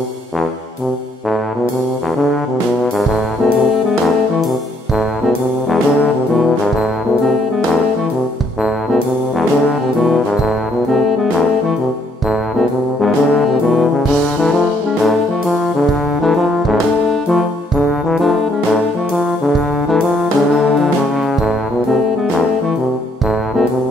Música